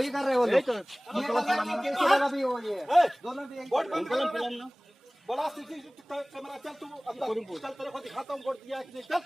ही कर रहे हो लोग। ये कर रहे कैसी जगह भी ये। ए, दोनों भी यही बोर्ड कर रहे बंद। करो ना। बड़ा कैमरा चल तू अंदर चल तेरे को दिखाता बोर्ड दिया चल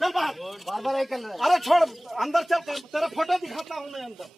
चल बाहर। बार बार कर रहे अरे छोड़ अंदर चल तेरा फ़ोटो दिखाता हूँ मैं अंदर।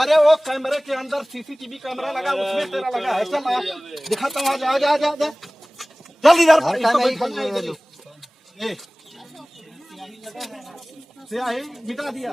अरे वो कैमरे के अंदर सीसीटीवी कैमरा लगा उसमें तेरा लगा है। चल दिखाता हूँ आजा आजा आजा आजा ए, स्याही मिटा दिया।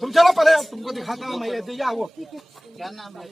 तुम चलो पहले तुमको दिखाता हूँ मैं ये दिया वो क्या नाम है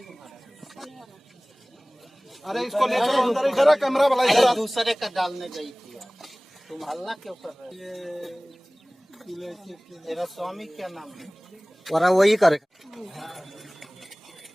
अरे इसको ले चलो अंदर इधर कैमरा वाला इधर दूसरे का डालने गई थी तुम हल्ला क्यों कर रहे। हो तेरा स्वामी क्या नाम है? वरा वही करे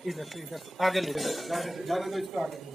इधर इधर आगे ले। जाने दो इसको आगे ले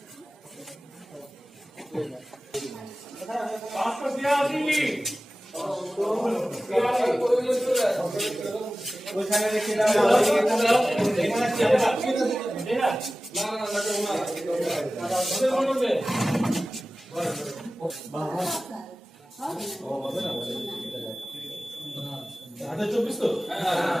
ওইখানে চব্বিশ তো? হ্যাঁ।, হ্যাঁ।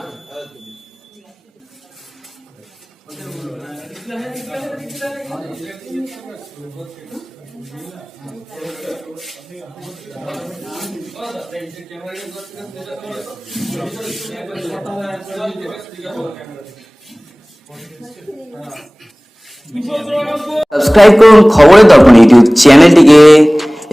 সাবস্ক্রাইব করুন খবরের দর্পণ ইউটিউব চ্যানেলটিকে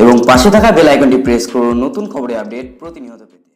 এবং পাশে থাকা বেল আইকনটি প্রেস করুন। নতুন খবরের আপডেট প্রতিনিয়ত পেতে।